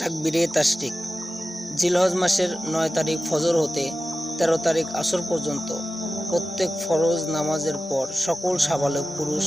তাকবিরে তাশরিক। জিলহজ মাসের নয় তারিখ ফজর হতে তেরো তারিখ আসর পর্যন্ত প্রত্যেক ফরজ নামাজের পর সকল সাবালক পুরুষ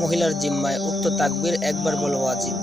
মহিলার জিম্মায় উক্ত তাকবির একবার বলা ওয়াজিব,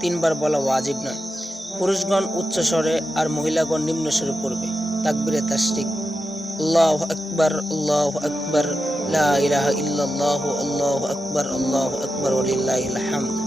তিনবার বলা ওয়াজিব নয়। পুরুষগণ উচ্চ স্বরে আর মহিলাগণ নিম্ন স্বরে পড়বে, তাকবিরে তাশরিক। আল্লাহ আকবর, আল্লাহ আকবার, লা ইলাহা ইল্লাল্লাহ, আল্লাহ আকবার আল্লাহ আকবার, ওয়ালিল্লাহিল হামদ।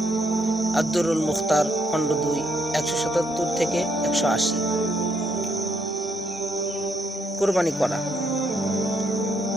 আব্দুরুল মুখতার খণ্ড দুই, একশো সাতাত্তর থেকে একশো আশি। কোরবানি করা।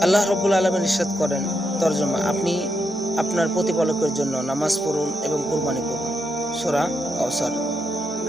আল্লাহ রব্বুল আলমের নিষেধ করেন, তর্জমা, আপনি আপনার প্রতিপালকের জন্য নামাজ পড়ুন এবং কোরবানি করুন। সোরা অবসর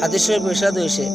হাদিস শরীফ ইরশাদ হয়েছে,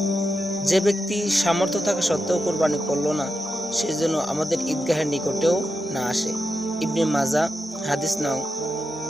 যে ব্যক্তি সামর্থ্য থাকা সত্ত্বেও কোরবানি করল না, সে যেন আমাদের ঈদগাহের নিকটেও না আসে। ইবনে মাজা, হাদিস নং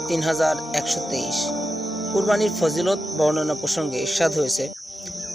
তিন হাজার একশো তেইশ। কুরবানির ফজিলত বর্ণনা প্রসঙ্গে ইরশাদ হয়েছে।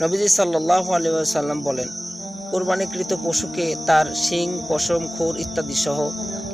নবীজি সাল্লাহ আলিয়াল্লাম বলেন, কোরবানিকৃত পশুকে তার শিং, পশম, খুর ইত্যাদি সহ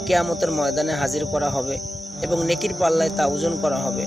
কেয়ামতের ময়দানে হাজির করা হবে এবং নেকির পাল্লায় তা ওজন করা হবে।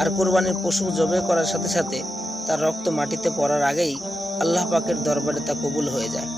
আর কোরবানির পশু জবে করার সাথে সাথে তার রক্ত মাটিতে পড়ার আগেই আল্লাহ পাকের দরবারে তা কবুল হয়ে যায়।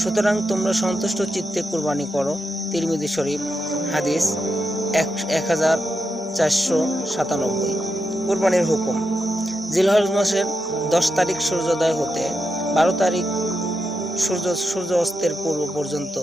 সুতরাং তোমরা সন্তুষ্ট চিত্তে কোরবানি করো। তিরমিদি শরীফ, হাদিস এক এক হাজার চারশো সাতানব্বই। কোরবানির হুকুম। জিলহজ মাসের দশ তারিখ সূর্যোদয় হতে বারো তারিখ সূর্য সূর্য অস্তের পূর্ব পর্যন্ত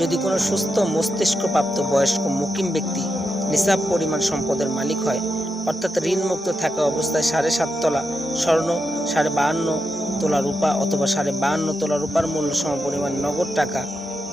যদি কোনো সুস্থ মস্তিষ্কপ্রাপ্ত বয়স্ক মুকিম ব্যক্তি নিসাব পরিমাণ সম্পদের মালিক হয়, অর্থাৎ ঋণমুক্ত থাকা অবস্থায় সাড়ে সাত তলা স্বর্ণ, সাড়ে বাহান্ন তোলা রূপা অথবা সাড়ে বাহান্ন তোলা রূপার মূল্য সমপরিমাণ নগদ টাকা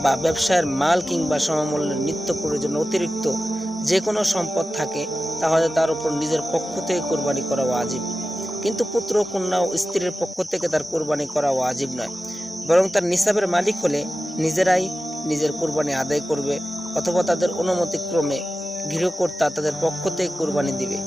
বা ব্যবসায়ের মাল কিংবা সমমূল্যের নিত্য প্রয়োজন অতিরিক্ত যে কোনো সম্পদ থাকে, তাহলে তার উপর নিজের পক্ষ থেকে কোরবানি করা ওয়াজিব। কিন্তু পুত্র কন্যা ও স্ত্রীর পক্ষ থেকে তার কোরবানি করা ওয়াজিব নয়। বরং তার নিসাবের মালিক হলে নিজেরাই নিজের কোরবানি আদায় করবে অথবা তাদের অনুমতিক্রমে গৃহকর্তা তাদের পক্ষ থেকে কোরবানি দিবে।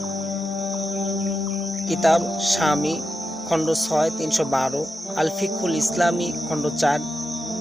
কিতাব স্বামী খণ্ড ছয়, তিনশো বারো আলফিকুল ইসলামী, খণ্ড চার,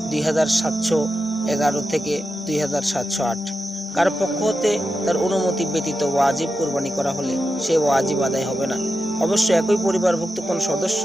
দুই হাজার সাতশো এগারো থেকে দুই হাজার সাতশো আট। কার পক্ষ হতে তার অনুমতি ব্যতীত ওয়াজিব কোরবানি করা হলে সে ওয়াজিব আদায় হবে না। অবশ্য একই পরিবারভুক্ত কোন সদস্য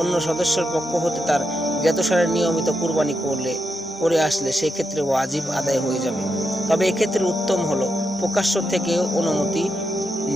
অন্য সদস্যের পক্ষ হতে তার জ্ঞাতসারে নিয়মিত কোরবানি করলে, করে আসলে সেক্ষেত্রে ওয়াজিব আদায় হয়ে যাবে। তবে এক্ষেত্রে উত্তম হলো প্রকাশ্য থেকে অনুমতি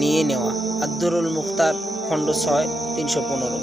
নিয়ে নেওয়া। আব্দুরুল মুখতার, খণ্ড ছয়, তিনশো পনেরো।